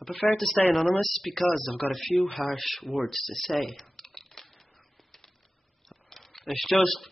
I prefer to stay anonymous because I've got a few harsh words to say. It's just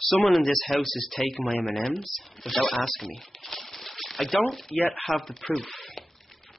someone in this house is taking my M&Ms without asking me. I don't yet have the proof,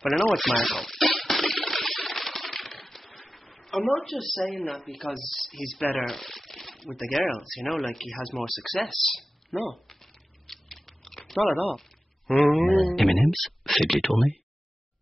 but I know it's Marco. I'm not just saying that because he's better with the girls, you know, like he has more success. No. Not at all. M&M's, faites les tourner.